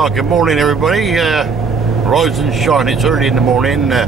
Well, good morning, everybody. Uh, rise and shine. It's early in the morning. Uh,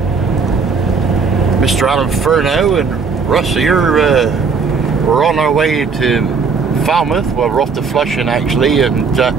Mr. Alan Furneaux and Russ here. Uh, we're on our way to Falmouth. Well, we're off to Flushing actually, and uh,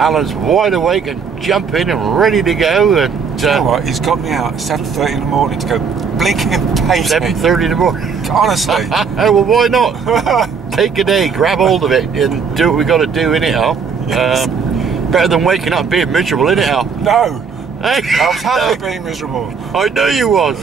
Alan's wide awake and jumping and ready to go. And You know uh, what? He's got me out at 7.30 in the morning to go blinking and seven thirty in the morning. Honestly. oh well, why not? Take a day, grab hold of it, and do what we got to do in it, Al. Yes. Um, better than waking up being miserable, in it, Al. no. Hey, I was happy being miserable. I know you was.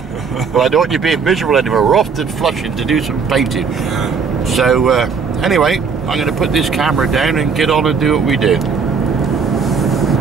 well, I don't want you being miserable anymore. We're off to Flushing to do some painting. So, uh, anyway, I'm going to put this camera down and get on and do what we do.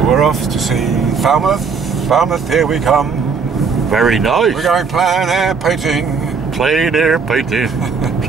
We're off to see Falmouth. Falmouth, here we come. Very nice. We're going plein air painting. Plein air painting.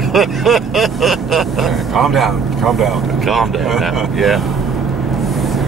Calm down, calm down. Calm down. Yeah.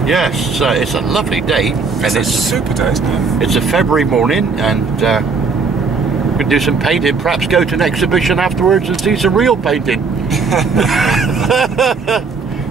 Yes, uh, it's a lovely day, and It's a it's super day, isn't it? it's a February morning, and uh, we can do some painting. Perhaps go to an exhibition afterwards and see some real painting.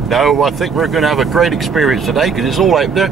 no, I think we're going to have a great experience today because it's all out there.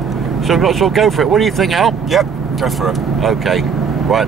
So we might as well go for it. What do you think, Al? Yep, go for it. Okay, right.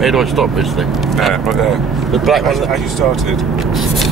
Where do I stop this thing? There, right there. The black As, one. as you started.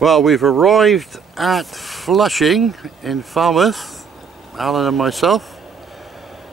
Well, we've arrived at Flushing in Falmouth, Alan and myself,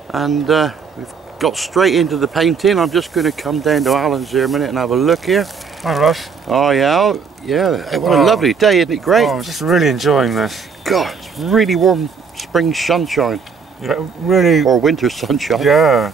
and uh, we've got straight into the painting. I'm just going to come down to Alan's here a minute and have a look here. Hi, Russ. Oh yeah, yeah. Hey, what a Oh. lovely day, isn't it? Great. Oh, just really enjoying this. God, it's really warm spring sunshine Yeah, really. or winter sunshine. Yeah.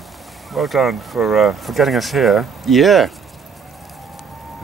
Well done for uh, for getting us here. Yeah.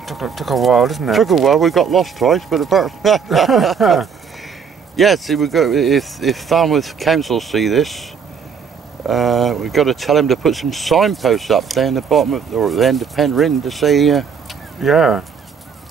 It took a, took a while, didn't it? Took a while. We got lost twice, but apart. yeah. See, we got if if Falmouth Council see this, uh, we've got to tell them to put some signposts up there in the bottom of or the end of Penryn to say uh, yeah,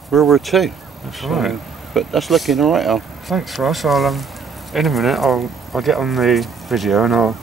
where we're to. that's So, right. But that's looking all right, Al. Thanks, Russ. I'll um, in a minute I'll I'll get on the video and I'll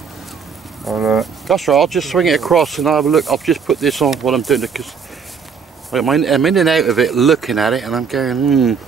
I'll uh, That's right. I'll just swing it across and I'll have a look. I'll just put this on what I'm doing because I'm in I'm in and out of it, looking at it, and I'm going, hmm.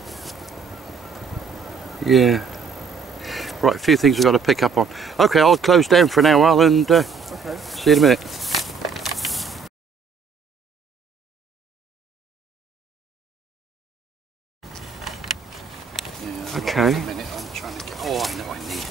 Yeah. Right, a few things I've got to pick up on. Okay, I'll close down for now, Al, and uh, see you in a minute. Yeah, Okay. a minute, I'm trying to get. Oh, I know I need.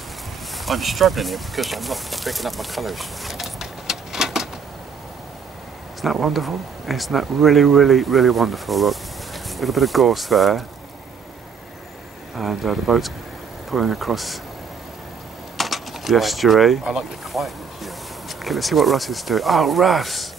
I'm struggling here because I'm not picking up my colours. Isn't that wonderful? Isn't that really, really, really wonderful? Look, a little bit of gorse there, and uh, the boat's pulling across the estuary. I like the quietness here. Okay, let's see what Russ is doing. Oh, Russ!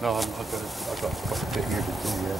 No, I'm, I've got, a, I've got, a bit here to do. Yeah.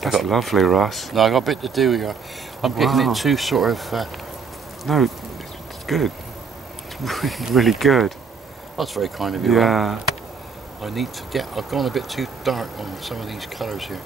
That's got- lovely, Russ. No, I've got a bit to do here. I'm getting Wow. it too sort of. Uh, No, it's good. It's really, really good. that's very kind of you. Yeah. I need to get. I've gone a bit too dark on some of these colours here.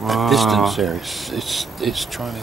Wow. That distance there, it's it's it's trying to.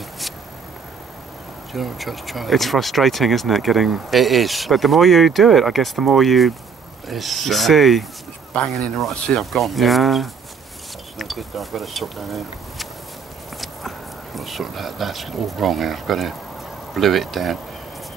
Do you know what I'm trying to? It's frustrating, isn't it? Getting, It is. but the more you do it, I guess the more you, It's you uh, see. It's banging in the right. See, I've gone. there. Yeah. That's no good. Though. I've got to sort that out. I've got to sort that. That's all wrong. Here. I've got to blue it down.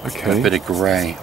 Okay. A bit of grey.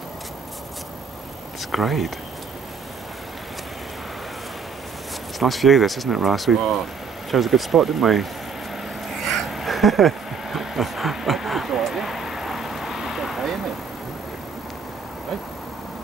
It's great. It's a nice view, this, isn't it, Russ? We Oh. chose a good spot, didn't we?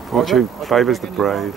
Fortune favours the brave.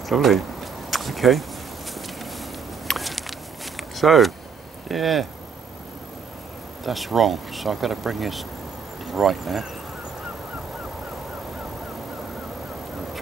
It's lovely. Okay. So, yeah. That's wrong. So I've got to bring this right now.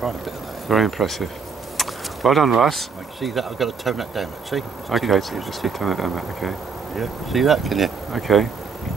I've a bit of that. very impressive. Well done, Russ. Like, see that? I've got to tone that down. See? It's too- Okay, so it's just too- turn it down that. Okay. Yeah. See that? Can you? Okay.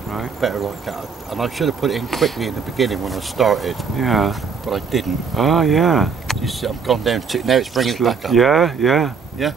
Right. Better like that. And I should have put it in quickly in the beginning when I started, Yeah. but I didn't. Oh, yeah. You see, I've gone down to now. It's bringing it It's lo- back up. Yeah, yeah. Yeah.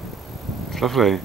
It's lovely.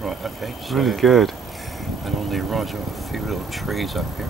Right. Okay. So, Really good. And on the right, I've got a few little trees up here.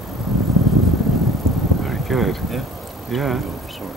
Very good. Yeah. Yeah. Oh, sorry.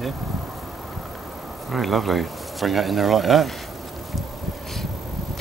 Yeah. Very lovely. Bring that in there like that.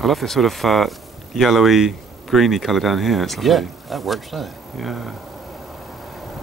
I love this sort of uh, yellowy, greeny colour down here. It's lovely. Yeah, that works, doesn't it? Yeah.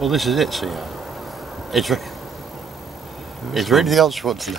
Well, this is it, see. Is there, is there anything else you want to know?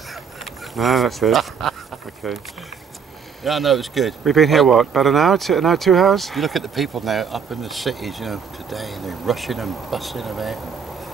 No, that's it. okay. Yeah, no, it's good. We've been here what? About an hour, two, an hour, two hours? You look at the people now up in the cities, you know, today, and they're rushing and bustling about,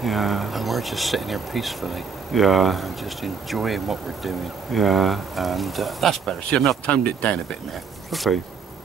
Yeah. and we're just sitting here peacefully Yeah. and just enjoying what we're doing, Yeah. and uh, that's better. See, I've toned it down a bit now. Lovely.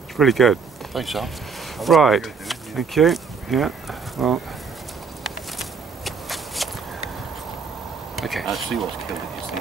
It's really good. Thanks, Al. Right. what you're Thank you. Yeah. Well. Okay. yeah. Actually, what's killed it is the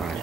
orange.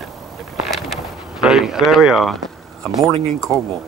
There, there we are. A morning in Cornwall.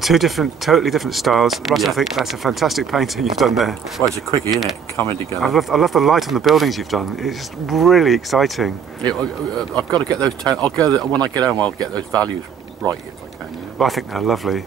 Two different, totally different styles. Russ, I think that's a fantastic painting you've done there. Well, it's a quickie, isn't it? Coming together. I love, I love the light on the buildings you've done. It's really exciting. Yeah, uh, I've got to get those. I'll go when I get home. I'll get those values right if I can. You know? Well, I think they're lovely.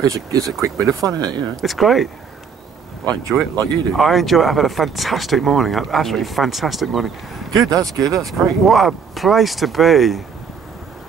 It's a it's a quick bit of fun, isn't it? You know, It's great. I enjoy it like you do. I enjoy it. I've had a fantastic morning. Absolutely fantastic morning. Good, that's good. That's great. What a place to be.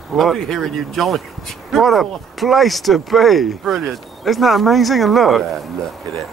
What, Lovely hearing you jolly. what a place to be. brilliant. Isn't that amazing? And look, Yeah, look at it.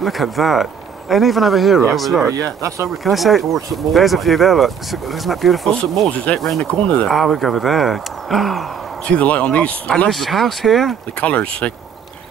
look at that. And even over here, Yeah, Russ, over there, look. yeah, that's over Can I say, towards St. There's a view there, look. Isn't that beautiful? Well, St. Mawes is out round the corner there. Ah, we'll go over there. see the light on these? I And this the, house here, the colours. See?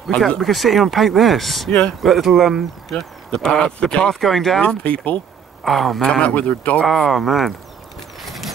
we can, we can sit here and paint this. Yeah, That little, um, yeah. The Uh, path, the path going down? With people, oh man. Come out with their dogs. Oh man.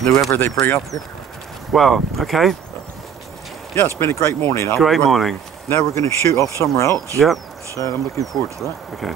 whoever they bring up here. Well, okay. Yeah, it's been a great morning. Al. Great morning. Now we're going to shoot off somewhere else. Yep. So I'm looking forward to that. Okay.